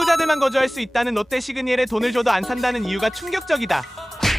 신부자들만 거주할 수 있다는 롯데 시그니엘에 돈을 줘도 안 산다는 이유가 충격적이다.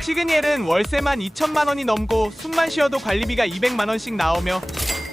시그니엘은 월세만 2천만 원이 넘고 숨만 쉬어도 관리비가 200만 원씩 나오며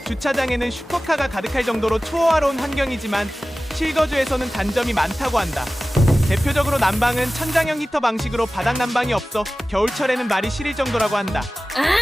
주차장에는 슈퍼카가 가득할 정도로 초호화로운 환경이지만 실거주에서는 단점이 많다고 한다. 대표적으로 난방은 천장형 히터 방식으로 바닥 난방이 없어 겨울철에는 말이 시릴 정도라고 한다.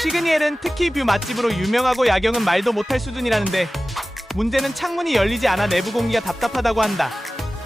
시그니엘은 특히 뷰 맛집으로 유명하고 야경은 말도 못할 수준이라는데 문제는 창문이 열리지 않아 내부 공기가 답답하다고 한다.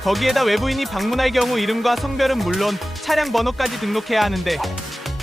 거기에다 외부인이 방문할 경우 이름과 성별은 물론 차량 번호까지 등록해야 하는데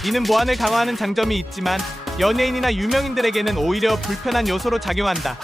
이는 보안을 강화하는 장점이 있지만 연예인이나 유명인들에게는 오히려 불편한 요소로 작용한다.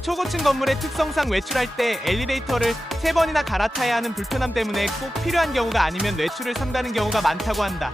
초고층 건물의 특성상 외출할 때 엘리베이터를 세 번이나 갈아타야 하는 불편함 때문에 꼭 필요한 경우가 아니면 외출을 삼가는 경우가 많다고 한다.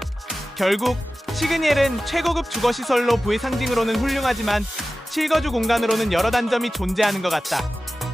결국 시그니엘은 최고급 주거 시설로 부의 상징으로는 훌륭하지만 실거주 공간으로는 여러 단점이 존재하는 것 같다.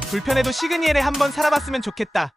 불편해도 시그니엘에 한번 살아봤으면 좋겠다.